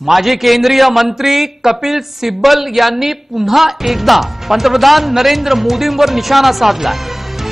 माजी केंद्रीय मंत्री कपिल सिब्बल यांनी पुन्हा एकदा पंतप्रधान नरेंद्र मोदींवर निशाणा साधला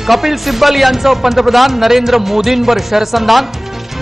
कपिल सिब्बल यांचं पंतप्रधान नरेंद्र मोदींवर शरसंधान.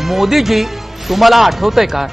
मोदीजी तुम्हाला आठवतंय का?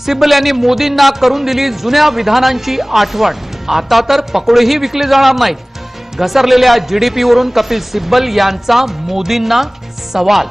सिब्बल यांनी मोदींना करून दिली जुन्या विधानांची आठवण. आता तर पकोडेही विकले जाणार नाहीत. घसरलेल्या जीडीपीवरून कपिल सिब्बल यांचा मोदींना सवाल.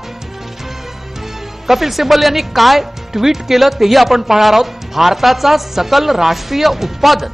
कपिल सिब्बल यांनी काय ट्विट केलं तेही आपण पाहणार आहोत. भारताचा सकल राष्ट्रीय उत्पादन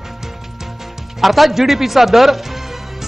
अर्थात जीडीपीचा दर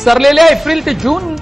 सरलेल्या एप्रिल ते जून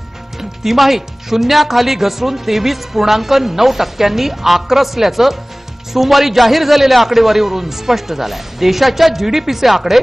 तिमाहीत शून्याखाली घसरून तेवीस पूर्णांक नऊ टक्क्यांनी आक्रसल्याचं सोमवारी जाहीर झालेल्या आकडेवारीवरून स्पष्ट झालंय. देशाच्या जीडीपीचे आकडे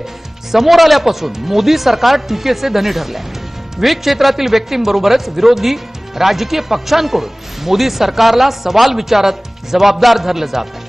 समोर आल्यापासून मोदी सरकार टीकेचे धनी ठरले आहे. विविध क्षेत्रातील व्यक्तींबरोबरच विरोधी राजकीय पक्षांकडून मोदी सरकारला सवाल विचारत जबाबदार धरलं जात आहे.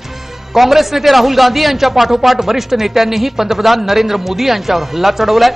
काँग्रेस नेते राहुल गांधी यांच्या पाठोपाठ वरिष्ठ नेत्यांनीही पंतप्रधान नरेंद्र मोदी यांच्यावर हल्ला चढवलाय.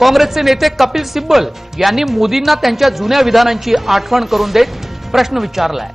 काँग्रेसचे नेते कपिल सिब्बल यांनी मोदींना त्यांच्या जुन्या विधानांची आठवण करून देत प्रश्न विचारलाय.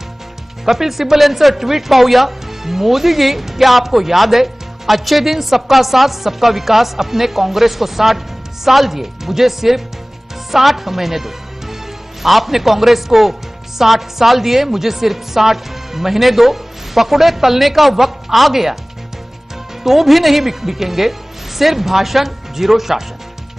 कपिल सिब्बल यांचं ट्वीट पाहूया. मोदी जी क्या आपको याद है? अच्छे दिन सबका साथ सबका विकास अपने कांग्रेस को साठ साल दिए. मुझे सिर्फ साठ महीने दो। आपने कांग्रेस को साठ साल दिए, मुझे सिर्फ़ साठ महीने दो। पकड़े तलने का वक्त आ गया। तो भी नहीं बिकेंगे। सिर्फ़ भाषण, ज़ीरो शासन।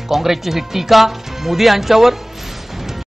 कांग्रेस ही टीका, मोदी यांच्यावर